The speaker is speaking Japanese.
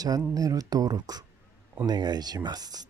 チャンネル登録お願いします。